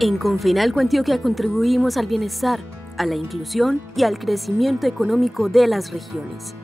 En Confenalco Antioquia contribuimos al bienestar, a la inclusión y al crecimiento económico de las regiones.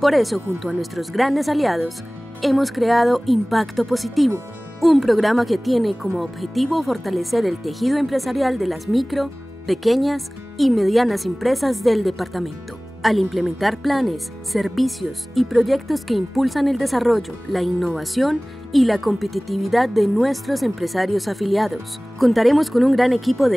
Por eso, junto a nuestros grandes aliados, hemos creado Impacto Positivo, un programa que tiene como objetivo fortalecer el tejido empresarial de las micro, pequeñas y medianas empresas del departamento al implementar planes, servicios y proyectos que impulsan el desarrollo, la innovación y la competitividad de nuestros empresarios afiliados. Contaremos con un gran equipo de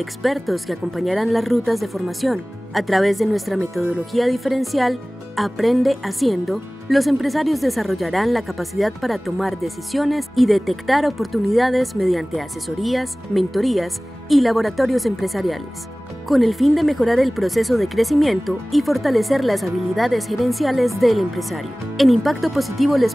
expertos que acompañarán las rutas de formación. A través de nuestra metodología diferencial, Aprende haciendo, los empresarios desarrollarán la capacidad para tomar decisiones y detectar oportunidades mediante asesorías, mentorías y laboratorios empresariales con el fin de mejorar el proceso de crecimiento y fortalecer las habilidades gerenciales del empresario. En Impacto Positivo les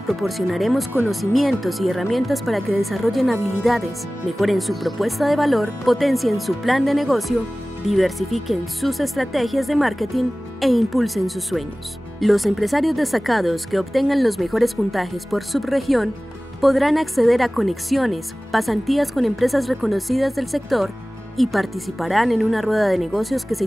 proporcionaremos conocimientos y herramientas para que desarrollen habilidades, mejoren su propuesta de valor, potencien su plan de negocio, diversifiquen sus estrategias de marketing e impulsen sus sueños. Los empresarios destacados que obtengan los mejores puntajes por subregión podrán acceder a conexiones, pasantías con empresas reconocidas del sector y participarán en una rueda de negocios que se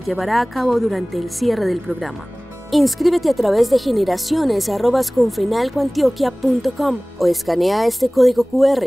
llevará a cabo durante el cierre del programa. Inscríbete a través de generaciones.confenalcoantioquia.com o escanea este código QR.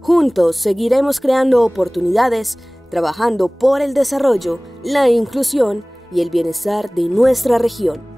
Juntos seguiremos creando oportunidades, trabajando por el desarrollo, la inclusión y el bienestar de nuestra región.